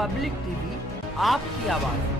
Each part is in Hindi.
पब्लिक टीवी, आपकी आवाज़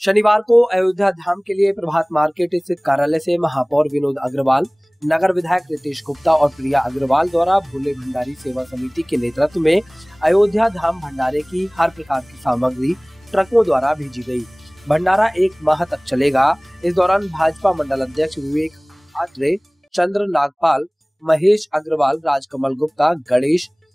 शनिवार को अयोध्या धाम के लिए प्रभात मार्केट स्थित कार्यालय से महापौर विनोद अग्रवाल, नगर विधायक रितेश गुप्ता और प्रिया अग्रवाल द्वारा भोले भंडारी सेवा समिति के नेतृत्व में अयोध्या धाम भंडारे की हर प्रकार की सामग्री ट्रकों द्वारा भेजी गई। भंडारा एक माह तक चलेगा इस दौरान भाजपा मंडल अध्यक्ष विवेक आत्रे, चंद्र नागपाल, महेश अग्रवाल, राजकमल गुप्ता, गणेश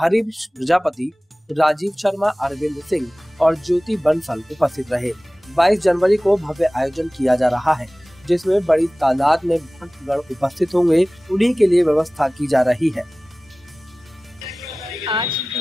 हरीश प्रजापति, राजीव शर्मा, अरविंद सिंह और ज्योति बंसल उपस्थित रहे। 22 जनवरी को भव्य आयोजन किया जा रहा है, जिसमें बड़ी तादाद में भक्तगण उपस्थित होंगे। उन्हीं के लिए व्यवस्था की जा रही है।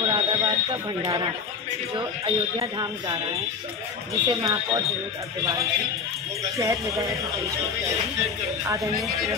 मुरादाबाद का भंडारा, जो अयोध्या धाम जा रहा है, जिसे महापौर विनोद अग्रवाल जी शहर विधायक जी आदरणीय पूरा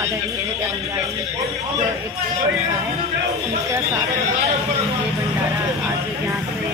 आदरणीय भंडारी जो एक है, उनका साथ ये भंडारा आज यहाँ से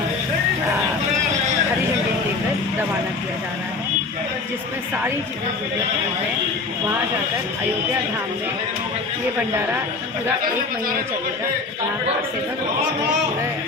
हरी झंडी लेकर रवाना किया जा रहा है, जिसमें सारी चीज़ें ज़रूरतमंद हैं। वहाँ जाकर अयोध्या धाम में ये भंडारा पूरा एक महीने चलेगा। यहाँ कार सेवक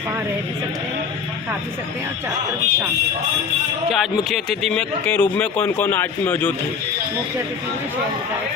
वहाँ रह भी सकते हैं खा भी सकते हैं और विश्राम भी कर सकते क्या आज मुख्य अतिथि में के रूप में कौन कौन आज मौजूद हैं? मुख्य अतिथि में शहर विधायक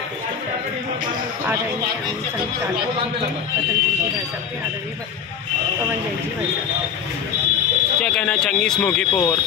आदरणीय संयुक्त चालक जी भर सकते हैं आदरणीय पवन जैन जी भर सकते क्या कहना चाहेंगे इस मौके पर और?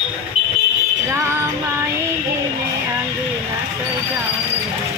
राम आएँगे मैं अंगना सजाऊँगी।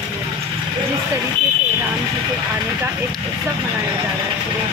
जिस तरीके से राम जी के आने का एक उत्सव मनाया जा रहा है पूरे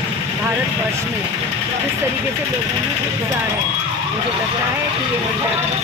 भारतवर्ष में, जिस तरीके से लोगों में उत्साह है, मुझे लग रहा है कि ये भी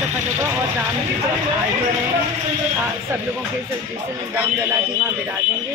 सफल होगा और राम जी जो आ ही। रहे हैं सब लोगों के जैसे राम लला जी वहाँ विराजेंगे।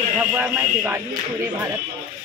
एक भगवामय दिवाली पूरे भारत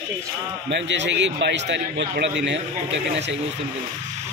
देश मैम, जैसे कि 22 तारीख बहुत बड़ा दिन है तो क्या कहना चाहिए उस दिन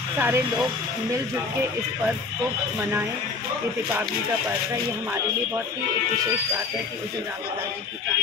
सारे लोग मिलजुल के इस पर्व को मनाएँ, ये दीपावली का पर्व है। ये हमारे लिए बहुत ही एक विशेष बात है कि उस दिन रामलला जी की प्राण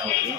होगी।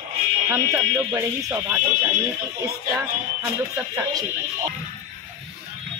हम सब लोग बड़े ही सौभाग्यशाली हैं कि इसका हम लोग सब साक्षी बने।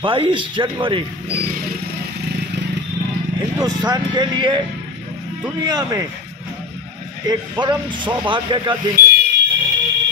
22 जनवरी, हिंदुस्तान के लिए दुनिया में एक परम सौभाग्य का दिन है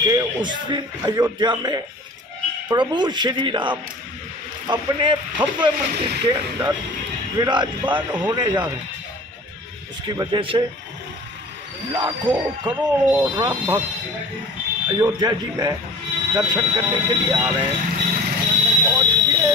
कि उस दिन अयोध्या में प्रभु श्री राम अपने भव्य मंदिर के अंदर विराजमान होने जा रहे हैं। इसकी वजह से लाखों करोड़ों राम भक्त अयोध्या जी में दर्शन करने के लिए आ रहे हैं। और ये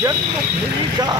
जन्मभूमि का,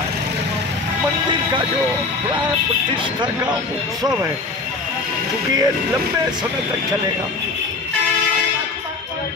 मंदिर का जो प्राण प्रतिष्ठा का उत्सव है क्योंकि ये लंबे समय तक चलेगा।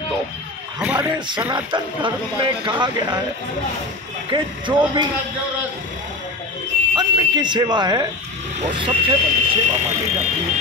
तो हमारे सनातन धर्म में कहा गया है कि जो भी अन्न की सेवा है, वो सबसे बड़ी सेवा मानी जाती है।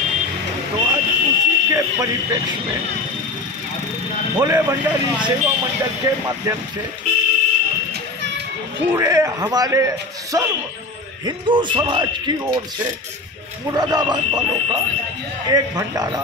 तो आज उसी के परिप्रेक्ष्य में भोले भंडारी सेवा मंडल के माध्यम से पूरे हमारे सर्व हिंदू समाज की ओर से मुरादाबाद वालों का एक भंडारा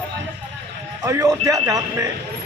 अयोध्या धाम में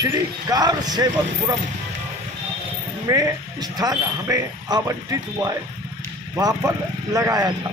श्री कार सेवकपुरम में स्थान हमें आवंटित हुआ है। वहाँ पर लगाया था।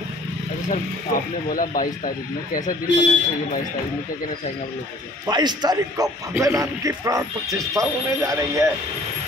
अच्छा सर आपने बोला 22 तारीख में। कैसा दिन मनाना चाहिए 22 तारीख में? क्या कहना चाहेंगे आप लोगों को? बाईस तारीख को भव्य राम की प्राण प्रतिष्ठा होने जा रही है।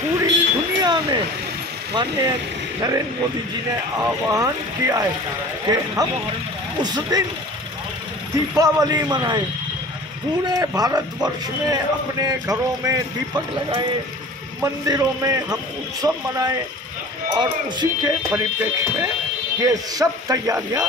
पूरी दुनिया में माननीय नरेंद्र मोदी जी ने आह्वान किया है कि हम उस दिन दीपावली मनाएँ। पूरे भारतवर्ष में अपने घरों में दीपक लगाए, मंदिरों में हम उत्सव मनाए और उसी के परिप्रेक्ष्य में ये सब तैयारियाँ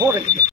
हो रही है।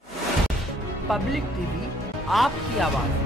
पब्लिक टीवी, आपकी आवाज़।